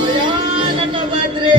ಭಯಾನಕ ಬಾದ್ರೆ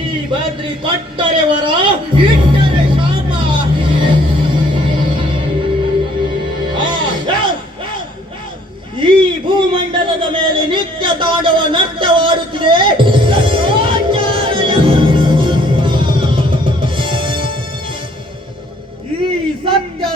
ಈ ಬಾದ್ರಿ ಕೊಟ್ಟರೆ ವರ, ಇಟ್ಟರೆ ಶಾಪ. ಈ ಭೂಮಂಡಲದ ಮೇಲೆ ನಿತ್ಯ ತಾಂಡವ ನರ್ತವಾಡುತ್ತಿದೆ.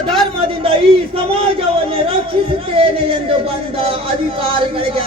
ಧರ್ಮದಿಂದ ಈ ಸಮಾಜವನ್ನು ರಕ್ಷಿಸುತ್ತೇನೆ ಎಂದು ಬಂದ ಅಧಿಕಾರಿಗಳಿಗೆ.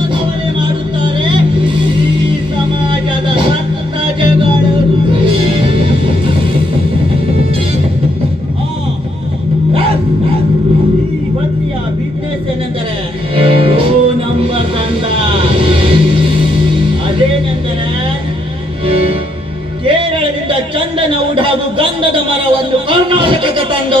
ಚಂದನ ಉಡ್ ಹಾಗೂ ಗಂಧದ ಮರವನ್ನು ಕರ್ನಾಟಕಕ್ಕೆ ತಂದು.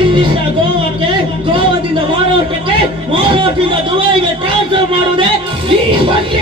ಇಲ್ಲಿಂದ ಗೋವಾಕ್ಕೆ, ಗೋವಾದಿಂದ ಮಹಾರಾಷ್ಟ್ರಕ್ಕೆ, ಮಹಾರಾಷ್ಟ್ರದಿಂದ ದುಬೈಗೆ ಟ್ರಾನ್ಸ್ಫರ್ ಮಾಡುವುದೇ ಈ ಪಂದ್ಯ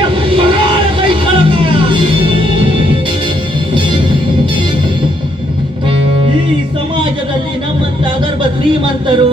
ಈ ಸಮಾಜದಲ್ಲಿ ನಮ್ಮಂತ ಅಗರ್ಭ ಶ್ರೀಮಂತರು,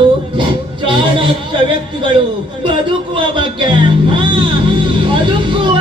ಚಾಣಾಕ್ಷ ವ್ಯಕ್ತಿಗಳು ಬದುಕುವ ಬಗ್ಗೆ ಬದುಕು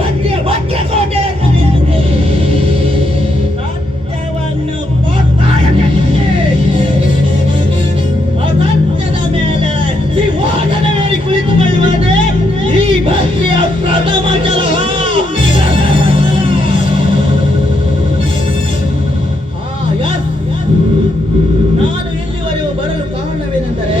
ನಾನು ಇಲ್ಲಿವರೆಗೂ ಬರಲು ಕಾರಣವೇನೆಂದರೆ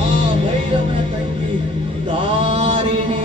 ಆ ಭೈರವನ ತಂಗಿ ತಾರಿಣಿ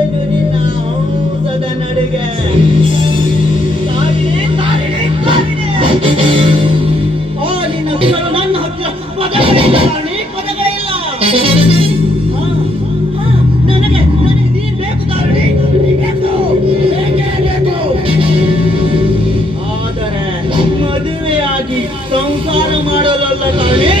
Allah Taala.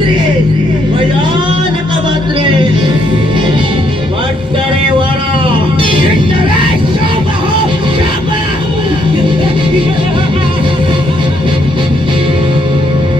Yeah.